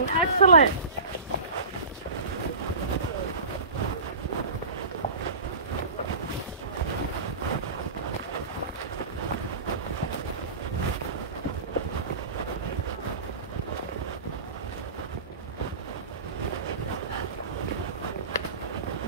doing excellent.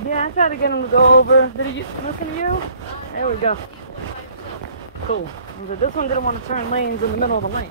Yeah, I tried to get him to go over. Did he listen to you? There we go. Cool. This one didn't want to turn lanes in the middle of the lane.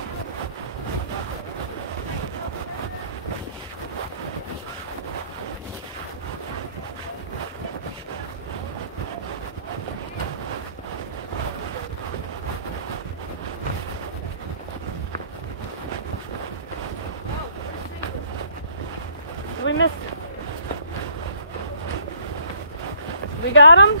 We got him?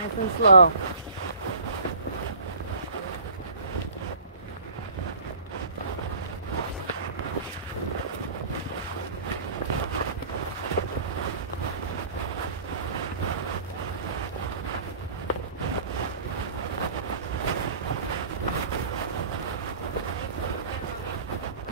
Nice and slow.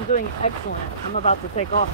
I'm doing excellent. I'm about to take off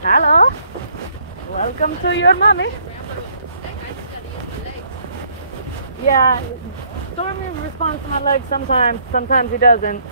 Hello. Welcome to your mommy. Yeah, Stormy responds to my legs sometimes. Sometimes he doesn't.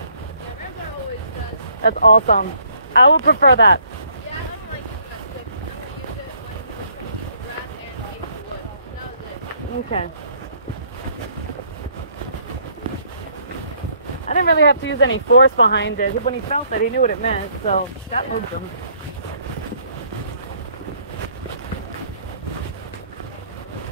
That's awesome. I would prefer that. Okay. I didn't really have to use any force behind it. When he felt it, he knew what it meant, so that moved him.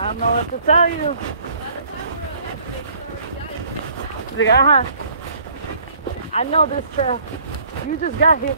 I don't know what to tell you. Like, uh-huh. I know this trail. You just got hit.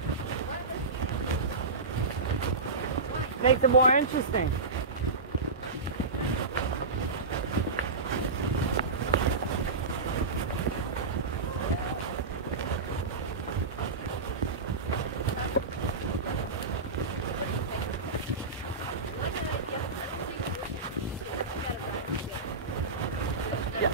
Makes it more interesting.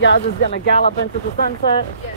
Y'all just gonna gallop into the sunset? Yes,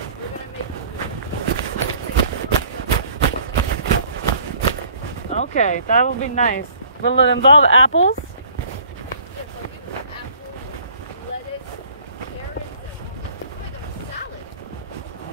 Okay, that will be nice. Will it involve apples?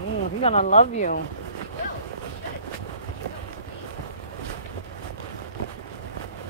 Mm, he's gonna love you.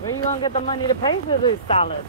Where are you gonna get the money to pay for these salads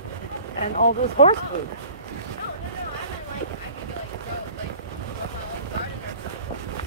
and all this horse food?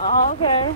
Oh, okay.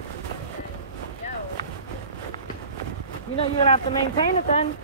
You know you're gonna have to maintain it then.